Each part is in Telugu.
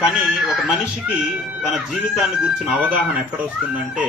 కానీ ఒక మనిషికి తన జీవితాన్ని గురించిన అవగాహన ఎక్కడ వస్తుందంటే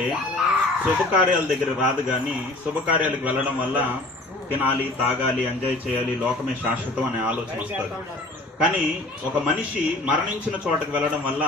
శుభకార్యాల దగ్గర రాదు కానీ శుభకార్యాలకు వెళ్ళడం వల్ల తినాలి తాగాలి ఎంజాయ్ చేయాలి లోకమే శాశ్వతం అనే ఆలోచన వస్తుంది. కానీ ఒక మనిషి మరణించిన చోటకు వెళ్ళడం వల్ల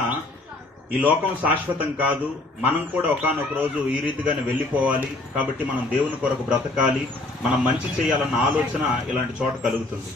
ఈ లోకం శాశ్వతం కాదు మనం కూడా ఒకానొక రోజు ఈ రీతిగానే వెళ్ళిపోవాలి కాబట్టి మనం దేవుని కొరకు బ్రతకాలి మనం మంచి చేయాలన్న ఆలోచన ఇలాంటి చోట కలుగుతుంది.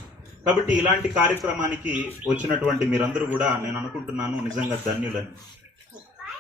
కాబట్టి ఇలాంటి కార్యక్రమానికి వచ్చినటువంటి మీరందరూ కూడా నేను అనుకుంటున్నాను నిజంగా ధన్యులని.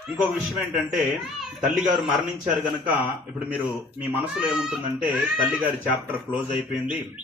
ఇంకొక విషయం ఏంటంటే తల్లిగారు మరణించారు గనక ఇప్పుడు మీరు మీ మనసులో ఏముంటుందంటే తల్లిగారి చాప్టర్ క్లోజ్ అయిపోయింది.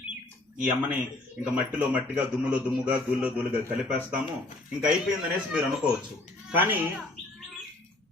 ఈ అమ్మని ఇంకా మట్టిలో మట్టిగా దుమ్ములో దుమ్ముగా దూల్లో దూలుగా కలిపేస్తాము. ఇంకా అయిపోయింది అనేసి మీరు అనుకోవచ్చు. కానీ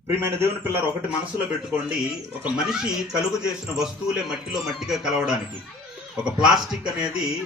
ప్రియమైన దేవుని పిల్లలు ఒకటి మనసులో పెట్టుకోండి. ఒక మనిషి కలుగు చేసిన వస్తువులే మట్టిలో మట్టిగా కలవడానికి. ఒక ప్లాస్టిక్ అనేది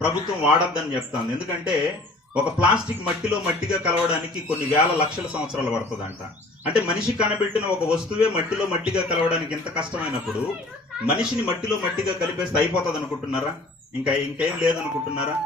ప్రభుత్వం వాడద్దని చెప్తాను ఎందుకంటే ఒక ప్లాస్టిక్ మట్టిలో మట్టిగా కలవడానికి కొన్ని వేల లక్షల సంవత్సరాలు పడుతుందంట. అంటే మనిషి కనబెట్టిన ఒక వస్తువే మట్టిలో మట్టిగా కలవడానికి ఎంత కష్టమైనప్పుడు మనిషిని మట్టిలో మట్టిగా కలిపేస్తే అయిపోతుంది అనుకుంటున్నారా ఇంకా ఇంకేం లేదనుకుంటున్నారా?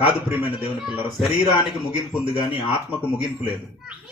కాదు ప్రియమైన దేవుని పిల్లర శరీరానికి ముగింపు ఉంది కానీ ఆత్మకు ముగింపు లేదు.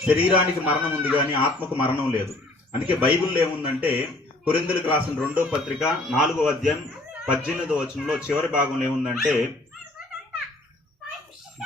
శరీరానికి మరణం ఉంది కానీ ఆత్మకు మరణం లేదు. అందుకే బైబిల్లో ఏముందంటే కొరిందులకు రాసిన రెండో పత్రిక నాలుగో అధ్యాయం పద్దెనిమిదో వచనంలో చివరి భాగంలో ఏముందంటే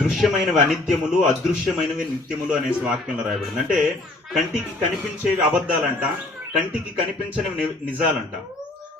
దృశ్యమైనవి అనిత్యములు అదృశ్యమైనవి నిత్యములు అనేసి వాక్యంలో రాయబడింది. అంటే కంటికి కనిపించేవి అబద్ధాలంట కంటికి కనిపించనివి నిజాలంట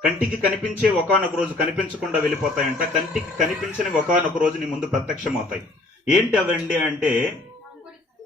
కంటికి కనిపించే ఒకనొక రోజు కనిపించకుండా వెళ్ళిపోతాయంట కంటికి కనిపించని ఒకనొక రోజు నీ ముందు ప్రత్యక్షమవుతాయి. ఏంటి అవండి అంటే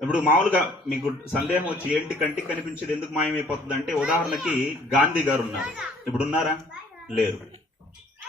ఇప్పుడు మామూలుగా మీకు సందేహం వచ్చి ఏంటి కంటికి కనిపించేది ఎందుకు మాయమైపోతుంది అంటే ఉదాహరణకి గాంధీ గారు ఉన్నారు. ఇప్పుడు ఉన్నారా లేరు.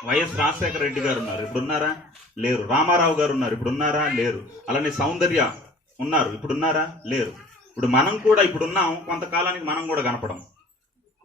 వైఎస్ రాజశేఖర రెడ్డి గారు ఉన్నారు. ఇప్పుడు ఉన్నారా లేరు. రామారావు గారు ఉన్నారు. ఇప్పుడు ఉన్నారా లేరు. అలానే సౌందర్య ఉన్నారు. ఇప్పుడు ఉన్నారా లేరు. ఇప్పుడు మనం కూడా ఇప్పుడు ఉన్నాం కొంతకాలానికి మనం కూడా కనపడం.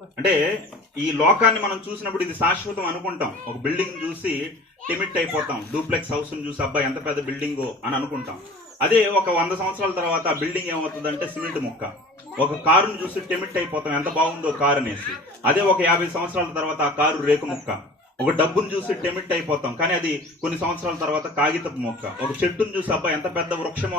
అంటే ఈ లోకాన్ని మనం చూసినప్పుడు ఇది శాశ్వతం అనుకుంటాం. ఒక బిల్డింగ్ చూసి టిమిట్ అయిపోతాం. డూప్లెక్స్ హౌస్ చూసి అబ్బా ఎంత పెద్ద బిల్డింగో అని అనుకుంటాం. అదే ఒక వంద సంవత్సరాల తర్వాత ఆ బిల్డింగ్ ఏమవుతుందంటే సిమెంట్ ముక్క. ఒక కారును చూసి టెమిట్ అయిపోతాం. ఎంత బాగుందో కారు అనేసి. అదే ఒక యాభై సంవత్సరాల తర్వాత ఆ కారు రేకు ముక్క. ఒక డబ్బును చూసి టెమిట్ అయిపోతాం. కానీ అది కొన్ని సంవత్సరాల తర్వాత కాగితపు మొక్క. ఒక చెట్టును చూసి అబ్బా ఎంత పెద్ద వృక్షమో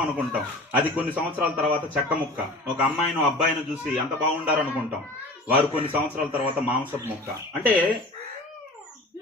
అనుకుంటాం. అది కొన్ని సంవత్సరాల తర్వాత చెక్క ముక్క. ఒక అమ్మాయిను అబ్బాయిని చూసి ఎంత బాగుండారనుకుంటాం. వారు కొన్ని సంవత్సరాల తర్వాత మాంసపు మొక్క. అంటే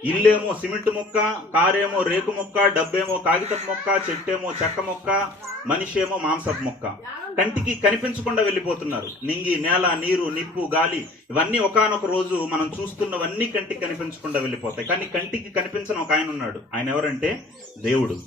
ఇల్లేమో సిమెంట్ మొక్క కారేమో రేకు మొక్క డబ్బేమో కాగితపు మొక్క చెట్టేమో చెక్క మొక్క మనిషి ఏమో మాంసపు మొక్క. కంటికి కనిపించకుండా వెళ్ళిపోతున్నారు. నింగి నేల నీరు నిప్పు గాలి ఇవన్నీ ఒకానొక రోజు మనం చూస్తున్నవన్నీ కంటికి కనిపించకుండా వెళ్ళిపోతాయి. కానీ కంటికి కనిపించని ఒక ఆయన ఉన్నాడు. ఆయన ఎవరంటే? దేవుడు.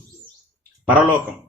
పరలోకం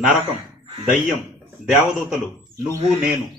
నరకం దయ్యం దేవదూతలు నువ్వు నేను.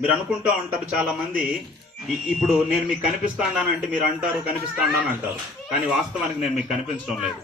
మీరు అనుకుంటూ ఉంటారు చాలామంది ఇప్పుడు నేను మీకు కనిపిస్తాడానంటే మీరు అంటారు కనిపిస్తాడని అంటారు. కానీ వాస్తవానికి నేను మీకు కనిపించడం లేదు.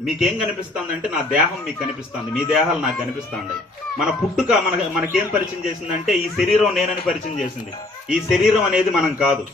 మీకేం కనిపిస్తుందంటే నా దేహం మీకు కనిపిస్తుంది. మీ దేహాలు నాకు కనిపిస్తుంది మన పుట్టుక మన మనకేం పరిచయం చేసిందంటే ఈ శరీరం నేనని పరిచయం చేసింది. ఈ శరీరం అనేది మనం కాదు.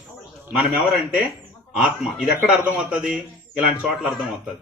మనం ఎవరంటే ఆత్మ. ఇది ఎక్కడ అర్థం అవుతుంది ఇలాంటి చోట్ల అర్థం అవుతుంది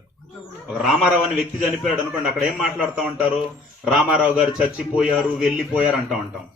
ఒక రామారావు అనే వ్యక్తి చనిపోయాడు అనుకోండి అక్కడ ఏం మాట్లాడుతూ ఉంటారు? రామారావు గారు చచ్చిపోయారు వెళ్ళిపోయారు అంటూ ఉంటాం.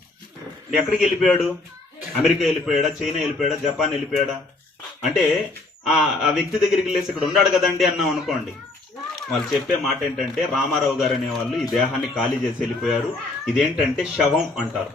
ఎక్కడికి వెళ్ళిపోయాడు? అమెరికా వెళ్ళిపోయాడా? చైనా వెళ్ళిపోయాడా? జపాన్ వెళ్ళిపోయాడా? అంటే ఆ ఆ వ్యక్తి దగ్గరికి వెళ్ళేసి ఇక్కడ ఉన్నాడు కదండి అన్నాం అనుకోండి. వాళ్ళు చెప్పే మాట ఏంటంటే రామారావు గారు అనేవాళ్ళు ఈ దేహాన్ని ఖాళీ చేసి వెళ్ళిపోయారు. ఇదేంటంటే శవం అంటారు.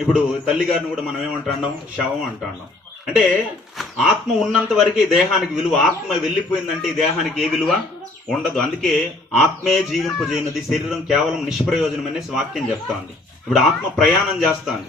ఇప్పుడు తల్లి గారిని కూడా మనం ఏమంటాం? శవం అంటాం. అంటే ఆత్మ ఉన్నంత వరకు ఈ దేహానికి విలువ. ఆత్మ వెళ్ళిపోయిందంటే ఈ దేహానికి ఏ విలువ? ఉండదు. అందుకే ఆత్మే జీవింపజేయనది శరీరం కేవలం నిష్ప్రయోజనం అనేసి వాక్యం చెప్తాంది. ఇప్పుడు ఆత్మ ప్రయాణం చేస్తాను.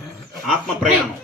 ఆత్మ ప్రయాణం.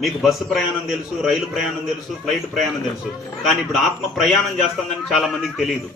మీకు బస్సు ప్రయాణం తెలుసు రైలు ప్రయాణం తెలుసు ఫ్లైట్ ప్రయాణం తెలుసు. కానీ ఇప్పుడు ఆత్మ ప్రయాణం చేస్తుందని చాలా మందికి తెలియదు.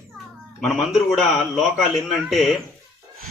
మనమందరూ కూడా లోకాలు ఎన్నంటే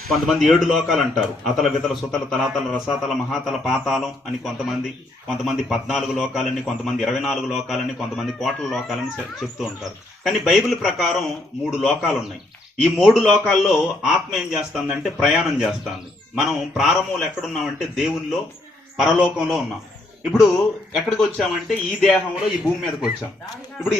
కొంతమంది ఏడు లోకాలు అంటారు. అతల వితల సుతల తలాతల రసాతల మహాతల పాతాళం అని కొంతమంది కొంతమంది పద్నాలుగు లోకాలని కొంతమంది ఇరవై నాలుగు లోకాలని కొంతమంది కోట్ల లోకాలని చెప్తూ ఉంటారు. కానీ బైబిల్ ప్రకారం మూడు లోకాలు ఉన్నాయి ఈ మూడు లోకాల్లో ఆత్మ ఏం చేస్తుందంటే ప్రయాణం చేస్తుంది. మనం ప్రారంభంలో ఎక్కడున్నామంటే దేవునిలో పరలోకంలో ఉన్నాం. ఇప్పుడు ఎక్కడికి వచ్చామంటే ఈ దేహంలో ఈ భూమి మీదకి వచ్చాం. ఇప్పుడు ఈ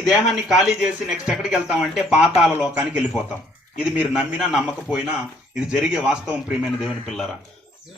దేహాన్ని ఖాళీ చేసి నెక్స్ట్ ఎక్కడికి వెళ్తామంటే పాతాల లోకానికి వెళ్ళిపోతాం. ఇది మీరు నమ్మినా నమ్మకపోయినా ఇది జరిగే వాస్తవం ప్రియమైన దేవుని పిల్లరా.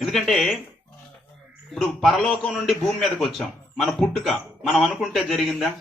ఎందుకంటే ఇప్పుడు పరలోకం నుండి భూమి మీదకి వచ్చాం. మన పుట్టుక మనం అనుకుంటే జరిగిందా?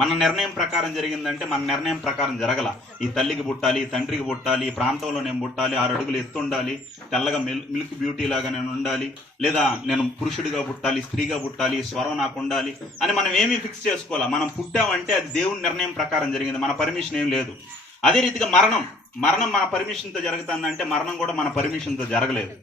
మన నిర్ణయం ప్రకారం జరిగిందంటే మన నిర్ణయం ప్రకారం జరగల. ఈ తల్లికి పుట్టాలి ఈ తండ్రికి పుట్టాలి ఈ ప్రాంతంలో నేను పుట్టాలి ఆరు అడుగులు ఎత్తుండాలి తెల్లగా మిల్క్ బ్యూటీ లాగా నేను ఉండాలి లేదా నేను పురుషుడిగా పుట్టాలి స్త్రీగా పుట్టాలి స్వరం నాకు ఉండాలి అని మనం ఏమీ ఫిక్స్ చేసుకోవాలా? మనం పుట్టామంటే అది దేవుని నిర్ణయం ప్రకారం జరిగింది. మన పర్మిషన్ ఏం లేదు. అదే రీతిగా మరణం. మరణం మన పర్మిషన్తో జరుగుతుందంటే మరణం కూడా మన పర్మిషన్తో జరగలేదు.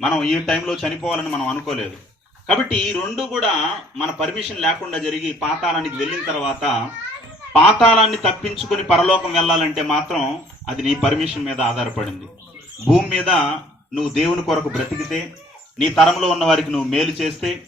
మనం ఈ టైంలో చనిపోవాలని మనం అనుకోలేదు. కాబట్టి ఈ రెండు కూడా మన పర్మిషన్ లేకుండా జరిగి పాతాళానికి వెళ్ళిన తర్వాత పాతాళాన్ని తప్పించుకొని పరలోకం వెళ్ళాలంటే మాత్రం అది నీ పర్మిషన్ మీద ఆధారపడింది. భూమి మీద నువ్వు దేవుని కొరకు బ్రతికితే నీ తరంలో ఉన్న వారికి నువ్వు మేలు చేస్తే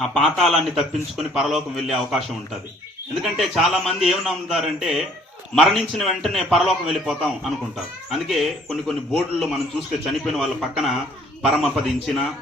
ఆ పాతాళాన్ని తప్పించుకొని పరలోకం వెళ్ళే అవకాశం ఉంటుంది. ఎందుకంటే చాలామంది మంది నమ్ముతారంటే మరణించిన వెంటనే పరలోకం వెళ్ళిపోతాం అనుకుంటారు. అందుకే కొన్ని కొన్ని బోర్డుల్లో మనం చూస్తే చనిపోయిన వాళ్ళ పక్కన పరమపదించిన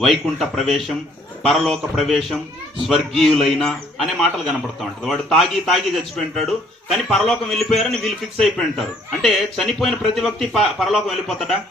వైకుంఠ ప్రవేశం పరలోక ప్రవేశం స్వర్గీయులైన అనే మాటలు కనపడతా ఉంటుంది. వాడు తాగి తాగి చచ్చిపోయింటాడు కానీ పరలోకం వెళ్ళిపోయారని వీళ్ళు ఫిక్స్ అయిపోయి ఉంటారు అంటే చనిపోయిన ప్రతి వ్యక్తి ప- పరలోకం వెళ్ళిపోతాడా?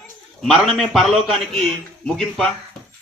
మరణమే పరలోకానికి ముగింప?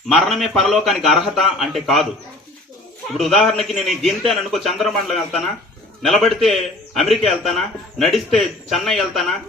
మరణమే పరలోకానికి అర్హత అంటే కాదు. ఇప్పుడు ఉదాహరణకి నేను గింతాను అనుకో చంద్రమండలం వెళ్తానా? నిలబడితే అమెరికా వెళ్తానా? నడిస్తే చెన్నై వెళ్తానా?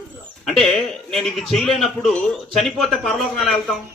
అంటే నేను ఇవి చేయలేనప్పుడు చనిపోతే పరలోకం ఎలా వెళ్తాం?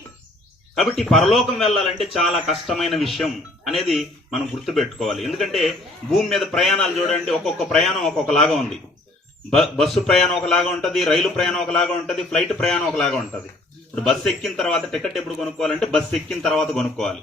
కాబట్టి పరలోకం వెళ్ళాలంటే చాలా కష్టమైన విషయం అనేది మనం గుర్తుపెట్టుకోవాలి. ఎందుకంటే భూమి మీద ప్రయాణాలు చూడండి ఒక్కొక్క ప్రయాణం ఒక్కొక్కలాగా ఉంది. బ- బస్సు ప్రయాణం ఒకలాగా ఉంటుంది రైలు ప్రయాణం ఒకలాగా ఉంటుంది ఫ్లైట్ ప్రయాణం ఒకలాగా ఉంటుంది. ఇప్పుడు బస్సు ఎక్కిన తర్వాత టికెట్ ఎప్పుడు కొనుక్కోవాలంటే బస్సు ఎక్కిన తర్వాత కొనుక్కోవాలి.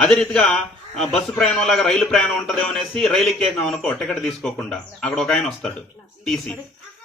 అదే రీతిగా బస్సు ప్రయాణం లాగా రైలు ప్రయాణం ఉంటుందేమో అనేసి రైలు ఎక్కేసినాం అనుకో టికెట్ తీసుకోకుండా అక్కడ ఒక ఆయన వస్తాడు టీసీ.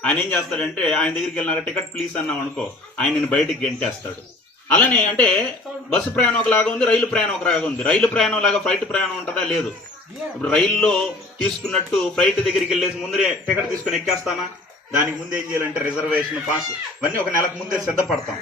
ఆయన ఏం చేస్తాడంటే ఆయన దగ్గరికి వెళ్ళినాక టికెట్ ప్లీజ్ అన్నాం అనుకో ఆయన నేను బయటికి గెంటేస్తాడు. అలానే అంటే బస్సు ప్రయాణం ఒకలాగా ఉంది రైలు ప్రయాణం ఒకలాగా ఉంది. రైలు ప్రయాణం లాగా ఫ్లైట్ ప్రయాణం ఉంటుందా? లేదు. ఇప్పుడు రైల్లో తీసుకున్నట్టు ఫ్లైట్ దగ్గరికి వెళ్ళేసి ముందరే టికెట్ తీసుకుని ఎక్కేస్తానా? దానికి ముందు ఏం చేయాలంటే రిజర్వేషన్ పాస్ ఇవన్నీ ఒక నెలకు ముందే సిద్ధపడతాం.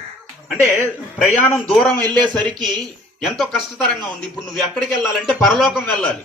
అంటే ప్రయాణం దూరం వెళ్ళేసరికి ఎంతో కష్టతరంగా ఉంది. ఇప్పుడు నువ్వు ఎక్కడికి వెళ్ళాలంటే పరలోకం వెళ్ళాలి.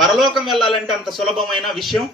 పరలోకం వెళ్ళాలంటే అంత సులభమైన విషయం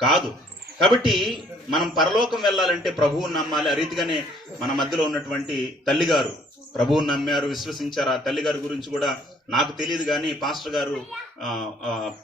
కాదు. కాబట్టి మనం పరలోకం వెళ్ళాలంటే ప్రభువుని నమ్మాలి. ఆ రీతిగానే మన మధ్యలో ఉన్నటువంటి తల్లిగారు ప్రభువుని నమ్మారు విశ్వసించారు. ఆ తల్లిగారి గురించి కూడా నాకు తెలియదు కానీ పాస్టర్ గారు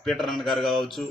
పీటర్ అన్న గారు కావచ్చు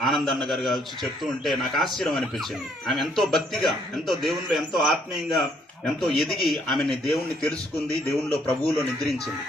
ఆనంద్ అన్న గారు కావచ్చు చెప్తూ ఉంటే నాకు ఆశ్చర్యం అనిపించింది. ఆమె ఎంతో భక్తిగా ఎంతో దేవునిలో ఎంతో ఆత్మీయంగా ఎంతో ఎదిగి ఆమెని దేవుణ్ణి తెలుసుకుంది దేవునిలో ప్రభువులో నిద్రించింది.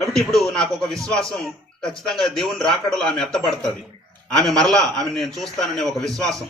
కాబట్టి ఇప్పుడు నాకు ఒక విశ్వాసం ఖచ్చితంగా దేవుని రాకడలో ఆమె ఎత్తబడుతుంది. ఆమె మరలా ఆమె నేను చూస్తాననే ఒక విశ్వాసం.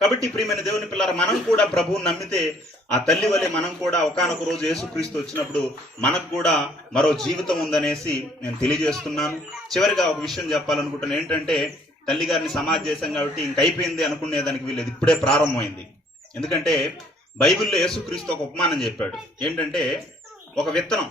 కాబట్టి ప్రియమైన దేవుని పిల్లల మనం కూడా ప్రభువుని నమ్మితే ఆ తల్లి వలె మనం కూడా ఒకానొక రోజు యేసుక్రీస్తు వచ్చినప్పుడు మనకు కూడా మరో జీవితం ఉందనేసి నేను తెలియజేస్తున్నాను. చివరిగా ఒక విషయం చెప్పాలనుకుంటున్నాను ఏంటంటే తల్లి గారిని సమాధి చేశాం కాబట్టి ఇంక అయిపోయింది అనుకునేదానికి వీలేదు. ఇప్పుడే ప్రారంభమైంది. ఎందుకంటే బైబిల్లో యేసుక్రీస్తు ఒక ఉపమానం చెప్పాడు. ఏంటంటే ఒక విత్తనం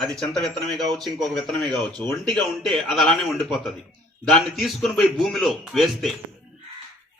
అది చింత విత్తనమే కావచ్చు ఇంకొక విత్తనమే కావచ్చు ఒంటిగా ఉంటే అది అలానే ఉండిపోతుంది. దాన్ని తీసుకుని పోయి భూమిలో వేస్తే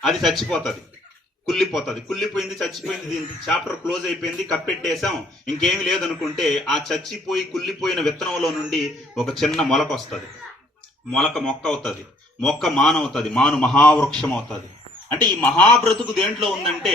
అది చచ్చిపోతుంది. కుళ్ళిపోతుంది. కుళ్ళిపోయింది చచ్చిపోయింది దీనికి చాప్టర్ క్లోజ్ అయిపోయింది కప్పెట్టేశాం. ఇంకేమి లేదనుకుంటే ఆ చచ్చిపోయి కుళ్ళిపోయిన విత్తనంలో నుండి ఒక చిన్న మొలక వస్తుంది. మొలక మొక్క అవుతుంది. మొక్క మానవుతుంది మాను మహావృక్షం అవుతుంది. అంటే ఈ మహాబ్రతుకు దేంట్లో ఉందంటే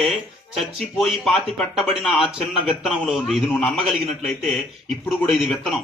చచ్చిపోయి పాతి పెట్టబడిన ఆ చిన్న విత్తనంలో ఉంది. ఇది నువ్వు నమ్మగలిగినట్లయితే ఇప్పుడు కూడా ఇది విత్తనం.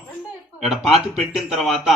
ఇక్కడ పాతి పెట్టిన తర్వాత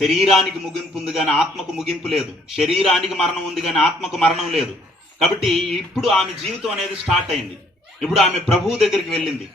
శరీరానికి ముగింపు ఉంది కానీ ఆత్మకు ముగింపు లేదు. శరీరానికి మరణం ఉంది కానీ ఆత్మకు మరణం లేదు. కాబట్టి ఇప్పుడు ఆమె జీవితం అనేది స్టార్ట్ అయింది. ఇప్పుడు ఆమె ప్రభువు దగ్గరికి వెళ్ళింది.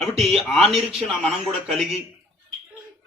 కాబట్టి ఆ నిరీక్షణ మనం కూడా కలిగి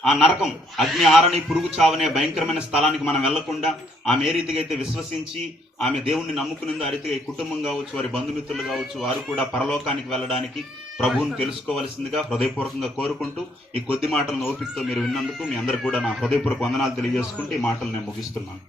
ఆ నరకం అగ్ని ఆరని పురుగు చావనే భయంకరమైన స్థలానికి మనం వెళ్ళకుండా ఆమె ఏ రీతిగా అయితే విశ్వసించి ఆమె దేవుణ్ణి నమ్ముకునేందు ఆ రీతిగా ఈ కుటుంబం కావచ్చు వారి బంధుమిత్రులు కావచ్చు వారు కూడా పరలోకానికి వెళ్ళడానికి ప్రభువుని తెలుసుకోవలసిందిగా హృదయపూర్వకంగా కోరుకుంటూ ఈ కొద్ది మాటలను ఓపికతో మీరు విన్నందుకు మీ అందరికి కూడా నా హృదయపూర్వక వందనాలు తెలియజేసుకుంటూ ఈ మాటలు నేను ముగిస్తున్నాను.